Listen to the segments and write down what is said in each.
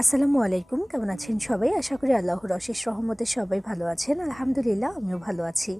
আসসালামু আলাইকুম, কেমন আছেন সবাই? আশা করি আল্লাহর অশেষ রহমতে সবাই ভালো আছেন। আলহামদুলিল্লাহ, আমিও ভালো আছি।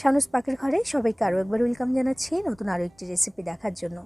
সানুস পাকের ঘরে সবাইকে আরও একবার ওয়েলকাম জানাচ্ছি নতুন আরও একটি রেসিপি দেখার জন্য।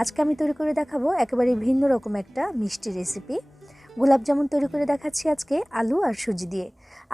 আজকে আমি তৈরি করে দেখাবো একেবারে ভিন্ন রকম একটা মিষ্টি রেসিপি গোলাপ জামুন তৈরি করে দেখাচ্ছি আজকে আলু আর সুজি দিয়ে।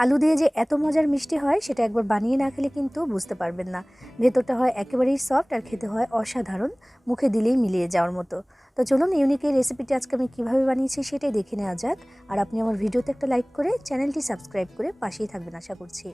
আলু দিয়ে যে এত মজার মিষ্টি হয়, সেটা একবার বানিয়ে না খেলে কিন্তু বুঝতে পারবেন না। ভেতরটা হয় একেবারেই সফট আর খেতে হয় অসাধারণ, মুখে দিলেই মিলিয়ে যাওয়ার মতো। তো চলুন ইউনিক এই রেসিপিটি আজকে আমি কীভাবে বানিয়েছি সেটাই দেখে নেওয়া যাক। আর আপনি আমার ভিডিওতে একটা লাইক করে চ্যানেলটি সাবস্ক্রাইব করে পাশেই থাকবেন, আশা করছি।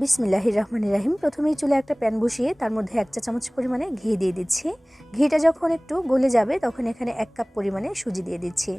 বিসমিল্লাহির রহমানির রাহিম। প্রথমেই চুলে একটা প্যান বসিয়ে তার মধ্যে এক চা চামচ পরিমাণে ঘি দিয়ে দিচ্ছি। ঘিটা যখন একটু গলে যাবে, তখন এখানে এক কাপ পরিমাণে সুজি দিয়ে দিচ্ছি।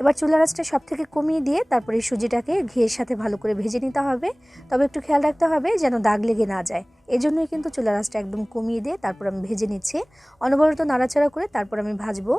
এবার চুলা রাসটা সব থেকে কমিয়ে দিয়ে তারপরে সুজিটাকে ঘিয়ের সাথে ভালো করে ভেজে নিতে হবে। তবে একটু খেয়াল রাখতে হবে যেন দাগ লেগে না যায়। এজন্যই কিন্তু চুলা রাসটা একদম কমিয়ে দিয়ে তারপর আমি ভেজে নিচ্ছি। অনবরত নাড়াচাড়া করে তারপর আমি ভাজবো।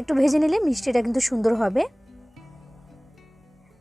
একটু ভেজে নিলে মিষ্টিটা কিন্তু সুন্দর হবে।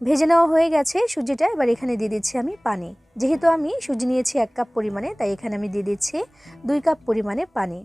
ভেজে নেওয়া হয়ে গেছে সুজিটা, এবার এখানে দিয়ে দিচ্ছি আমি পানি। যেহেতু আমি সুজি নিয়েছি এক কাপ পরিমাণে, তাই এখানে আমি দিয়ে দিচ্ছি দুই কাপ পরিমাণে পানি।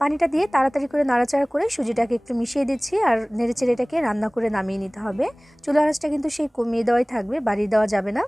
পানিটা দিয়ে তাড়াতাড়ি করে নাড়াচাড়া করে সুজিটাকে একটু মিশিয়ে দিচ্ছি আর নেড়েচেড়ে এটাকে রান্না করে নামিয়ে নিতে হবে। চুলা আঁচটা কিন্তু সেই কমিয়ে দেওয়াই থাকবে, বাড়িয়ে দেওয়া যাবে না।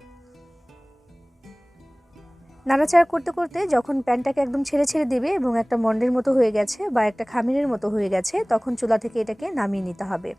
নাড়াচাড়া করতে করতে যখন প্যানটাকে একদম ছেড়ে ছেড়ে দেবে এবং একটা মন্ডের মতো হয়ে গেছে বা একটা খামিরের মতো হয়ে গেছে, তখন চুলা থেকে এটাকে নামিয়ে নিতে হবে।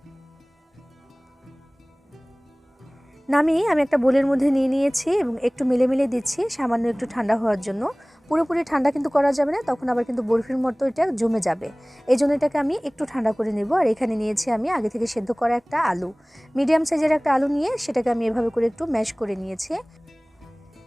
নামিয়ে আমি একটা বোলের মধ্যে নিয়ে নিয়েছি এবং একটু মিলে মিলে দিচ্ছি, সামান্য একটু ঠান্ডা হওয়ার জন্য। পুরোপুরি ঠান্ডা কিন্তু করা যাবে না, তখন আবার কিন্তু বরফির মতো এটা জমে যাবে। এই জন্য এটাকে আমি একটু ঠান্ডা করে নেব, আর এখানে নিয়েছি আমি আগে থেকে সেদ্ধ করা একটা আলু। মিডিয়াম সাইজের একটা আলু নিয়ে সেটাকে আমি এভাবে করে একটু ম্যাশ করে নিয়েছি।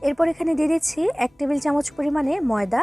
এরপর এখানে দিয়ে দিচ্ছি এক টেবিল চামচ পরিমাণে ময়দা,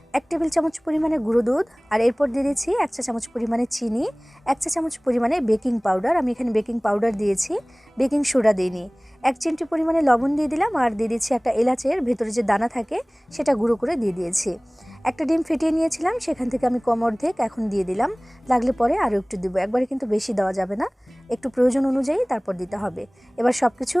এক টেবিল চামচ পরিমাণে গুঁড়ো দুধ, আর এরপর দিয়ে দিচ্ছি এক চা চামচ পরিমাণে চিনি, এক চা চামচ পরিমাণে বেকিং পাউডার। আমি এখানে বেকিং পাউডার দিয়েছি, বেকিং সোডা দিইনি। এক চিমটি পরিমাণে লবণ দিয়ে দিলাম আর দিয়ে দিচ্ছি একটা এলাচের ভেতরে যে দানা থাকে, সেটা গুঁড়ো করে দিয়ে দিয়েছি। একটা ডিম ফেটিয়ে নিয়েছিলাম, সেখান থেকে আমি কম অর্ধেক এখন দিয়ে দিলাম। লাগলে পরে আরও একটু দেবো। একবারে কিন্তু বেশি দেওয়া যাবে না। একটু প্রয়োজন অনুযায়ী তারপর দিতে হবে। এবার সব কিছু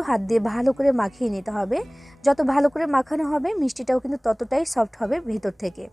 হাত দিয়ে ভালো করে মাখিয়ে নিতে হবে। যত ভালো করে মাখানো হবে, মিষ্টিটাও কিন্তু ততটাই সফট হবে ভেতর থেকে।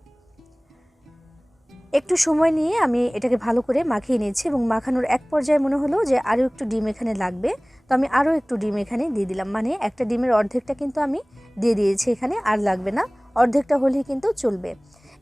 একটু সময় নিয়ে আমি এটাকে ভালো করে মাখিয়ে নিয়েছি এবং মাখানোর এক পর্যায়ে মনে হলো যে আরও একটু ডিম এখানে লাগবে। তো আমি আরও একটু ডিম এখানে দিয়ে দিলাম। মানে একটা ডিমের অর্ধেকটা কিন্তু আমি দিয়ে দিয়েছি এখানে, আর লাগবে না। অর্ধেকটা হলেই কিন্তু চলবে।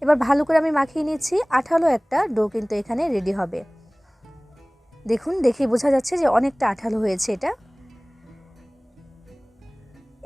এবার ভালো করে আমি মাখিয়ে নিয়েছি। আঠালো একটা ডো কিন্তু এখানে রেডি হবে। দেখুন, দেখেই বোঝা যাচ্ছে যে অনেকটা আঠালো হয়েছে এটা।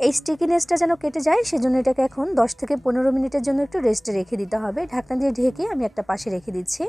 এই স্টিকিনেসটা যেন কেটে যায়, সেজন্য এটাকে এখন 10 থেকে পনেরো মিনিটের জন্য একটু রেস্টে রেখে দিতে হবে। ঢাকনা দিয়ে ঢেকে আমি একটা পাশে রেখে দিচ্ছি।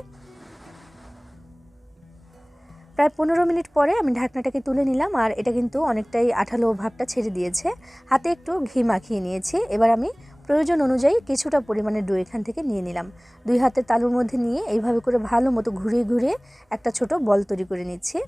প্রায় পনেরো মিনিট পরে আমি ঢাকনাটাকে তুলে নিলাম, আর এটা কিন্তু অনেকটাই আঠালো ভাবটা ছেড়ে দিয়েছে। হাতে একটু ঘি মাখিয়ে নিয়েছি। এবার আমি প্রয়োজন অনুযায়ী কিছুটা পরিমাণে ডো এখান থেকে নিয়ে নিলাম। দুই হাতের তালুর মধ্যে নিয়ে এইভাবে করে ভালো মতো ঘুরিয়ে ঘুরিয়ে একটা ছোট বল তৈরি করে নিচ্ছি।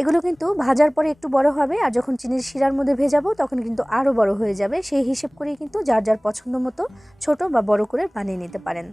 এগুলো কিন্তু ভাজার পরে একটু বড় হবে, আর যখন চিনির শিরার মধ্যে ভেজাবো তখন কিন্তু আরও বড় হয়ে যাবে। সেই হিসেব করেই কিন্তু যার যার পছন্দ মতো ছোট বা বড় করে বানিয়ে নিতে পারেন।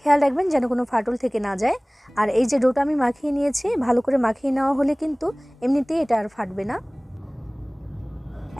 খেয়াল রাখবেন যেন কোনো ফাটল থেকে না যায়। আর এই যে ডোটা আমি মাখিয়ে নিয়েছি, ভালো করে মাখিয়ে নেওয়া হলে কিন্তু এমনিতেই এটা আর ফাটবে না।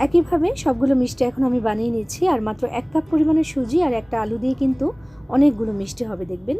একইভাবে সবগুলো মিষ্টি এখন আমি বানিয়ে নিচ্ছি, আর মাত্র এক কাপ পরিমাণে সুজি আর একটা আলু দিয়ে কিন্তু অনেকগুলো মিষ্টি হবে, দেখবেন।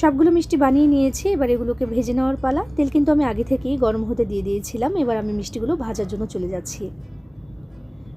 সবগুলো মিষ্টি বানিয়ে নিয়েছি, এবার এগুলোকে ভেজে নেওয়ার পালা। তেল কিন্তু আমি আগে থেকেই গরম হতে দিয়ে দিয়েছিলাম, এবার আমি মিষ্টিগুলো ভাজার জন্য চলে যাচ্ছি।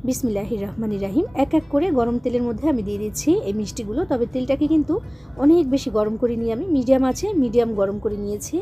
বিসমিল্লাহির রহমানির রাহিম এক এক করে গরম তেলের মধ্যে আমি দিয়ে দিচ্ছি এই মিষ্টিগুলো, তবে তেলটাকে কিন্তু অনেক বেশি গরম করে নিয়ে আমি। মিডিয়াম আছে, মিডিয়াম গরম করে নিয়েছি।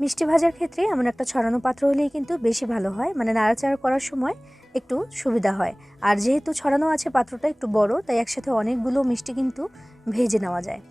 মিষ্টি ভাজার ক্ষেত্রে এমন একটা ছড়ানো পাত্র হলেই কিন্তু বেশি ভালো হয় মানে নাড়াচাড়া করার সময় একটু সুবিধা হয়। আর যেহেতু ছড়ানো আছে পাত্রটা একটু বড়, তাই একসাথে অনেকগুলো মিষ্টি কিন্তু ভেজে নেওয়া যায়।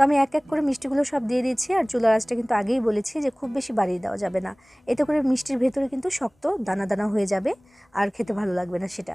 তো আমি এক এক করে মিষ্টিগুলো সব দিয়ে দিচ্ছি আর চুলার আঁচটা কিন্তু আগেই বলেছি যে খুব বেশি বাড়িয়ে দেওয়া যাবে না। এতে করে মিষ্টির ভেতরে কিন্তু শক্ত দানা দানা হয়ে যাবে আর খেতে ভালো লাগবে না সেটা।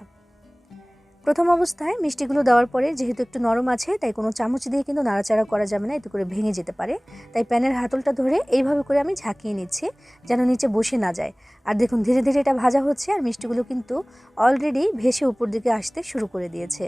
প্রথম অবস্থায় মিষ্টিগুলো দেওয়ার পরে যেহেতু একটু নরম আছে, তাই কোনো চামচ দিয়ে কিন্তু নাড়াচাড়া করা যাবে না, এতে করে ভেঙে যেতে পারে। তাই প্যানের হাতলটা ধরে এইভাবে করে আমি ঝাঁকিয়ে নিচ্ছি যেন নিচে বসে না যায়। আর দেখুন ধীরে ধীরে এটা ভাজা হচ্ছে আর মিষ্টিগুলো কিন্তু অলরেডি ভেসে উপর দিকে আসতে শুরু করে দিয়েছে।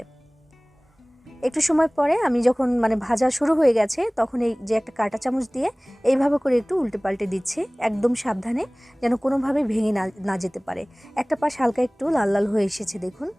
একটু সময় পরে আমি যখন মানে ভাজা শুরু হয়ে গেছে, তখন এই যে একটা কাঁটা চামচ দিয়ে এইভাবে করে একটু উল্টে পাল্টে দিচ্ছি, একদম সাবধানে যেন কোনোভাবে ভেঙে না না যেতে পারে। একটা পাশ হালকা একটু লাল লাল হয়ে এসেছে, দেখুন।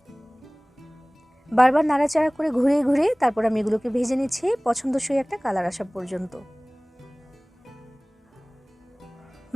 বারবার নাড়াচাড়া করে ঘুরিয়ে ঘুরে তারপর আমি এগুলোকে ভেজে নিচ্ছি, পছন্দসই একটা কালার আসা পর্যন্ত।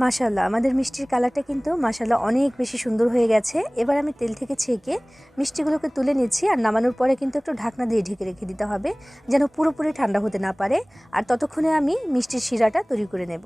মাশাল্লাহ আমাদের মিষ্টির কালারটা কিন্তু মাশাল্লাহ অনেক বেশি সুন্দর হয়ে গেছে। এবার আমি তেল থেকে ছেঁকে মিষ্টিগুলোকে তুলে নিচ্ছি আর নামানোর পরে কিন্তু একটু ঢাকনা দিয়ে ঢেকে রেখে দিতে হবে, যেন পুরোপুরি ঠান্ডা হতে না পারে। আর ততক্ষণে আমি মিষ্টির শিরাটা তৈরি করে নেব।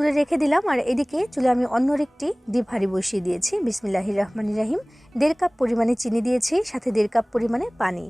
তুলে রেখে দিলাম। আর এদিকে চুলে আমি অন্য একটি ডিপ হাঁড়ি বসিয়ে দিয়েছি। বিসমিল্লাহির রহমান রাহিম। দেড় কাপ পরিমাণে চিনি দিয়েছি, সাথে দেড় কাপ পরিমাণে পানি।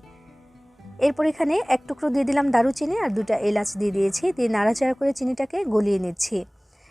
এরপর এখানে এক টুকরো দিয়ে দিলাম দারুচিনি আর দুটা এলাচ দিয়ে দিয়েছি। দিয়ে নাড়াচাড়া করে চিনিটাকে গলিয়ে নিচ্ছি।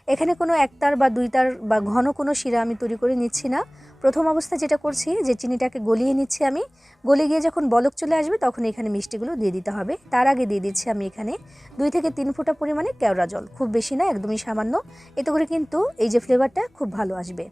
এখানে কোনো একতার বা দুইতার বা ঘন কোনো শিরা আমি তৈরি করে নিচ্ছি না। প্রথম অবস্থায় যেটা করছি, যে চিনিটাকে গলিয়ে নিচ্ছি আমি। গলে গিয়ে যখন বলক চলে আসবে, তখন এখানে মিষ্টিগুলো দিয়ে দিতে হবে। তার আগে দিয়ে দিচ্ছি আমি এখানে দুই থেকে তিন ফোঁটা পরিমাণে কেওড়া জল। খুব বেশি না, একদমই সামান্য। এতে করে কিন্তু এই যে ফ্লেভারটা খুব ভালো আসবে।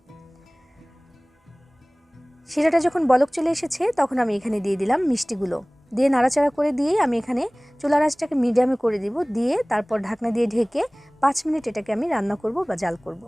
শিরাটা যখন বলক চলে এসেছে, তখন আমি এখানে দিয়ে দিলাম মিষ্টিগুলো। দিয়ে নাড়াচাড়া করে দিয়ে আমি এখানে চুলা রাসটাকে মিডিয়ামে করে দিব। দিয়ে তারপর ঢাকনা দিয়ে ঢেকে পাঁচ মিনিট এটাকে আমি রান্না করব বা জাল করব।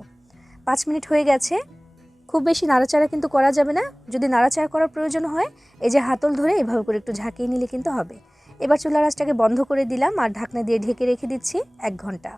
পাঁচ মিনিট হয়ে গেছে। খুব বেশি নাড়াচাড়া কিন্তু করা যাবে না। যদি নাড়াচাড়া করার প্রয়োজন হয়, এই যে হাতল ধরে এভাবে করে একটু ঝাঁকিয়ে নিলে কিন্তু হবে। এবার চুলা রাসটাকে বন্ধ করে দিলাম আর ঢাকনা দিয়ে ঢেকে রেখে দিচ্ছি এক ঘণ্টা।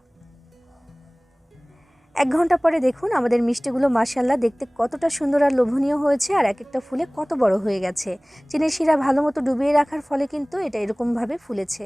এক ঘণ্টা পরে দেখুন আমাদের মিষ্টিগুলো মাসাল্লাহ দেখতে কতটা সুন্দর আর লোভনীয় হয়েছে আর এক একটা ফুলে কত বড় হয়ে গেছে। চিনের শিরা ভালো মতো ডুবিয়ে রাখার ফলে কিন্তু এটা এরকমভাবে ফুলেছে।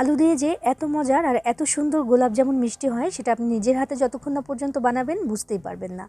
আলু দিয়ে যে এত মজার আর এত সুন্দর গোলাপ যেমন মিষ্টি হয়, সেটা আপনি নিজের হাতে যতক্ষণ না পর্যন্ত বানাবেন বুঝতেই পারবেন না।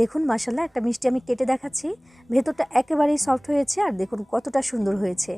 দেখুন মাসাল্লাহ একটা মিষ্টি আমি কেটে দেখাচ্ছি। ভেতরটা একেবারেই সফট হয়েছে আর দেখুন কতটা সুন্দর হয়েছে।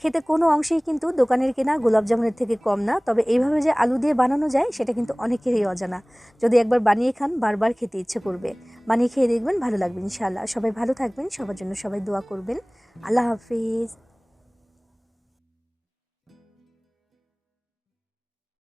খেতে কোনো অংশেই কিন্তু দোকানের কেনা গোলাপ জামুনের থেকে কম না, তবে এইভাবে যে আলু দিয়ে বানানো যায়, সেটা কিন্তু অনেকেরই অজানা। যদি একবার বানিয়ে খান, বারবার খেতে ইচ্ছে করবে। বানিয়ে খেয়ে দেখবেন, ভালো লাগবে ইনশাআল্লাহ। সবাই ভালো থাকবেন, সবার জন্য সবাই দোয়া করবেন। আল্লাহ হাফিজ।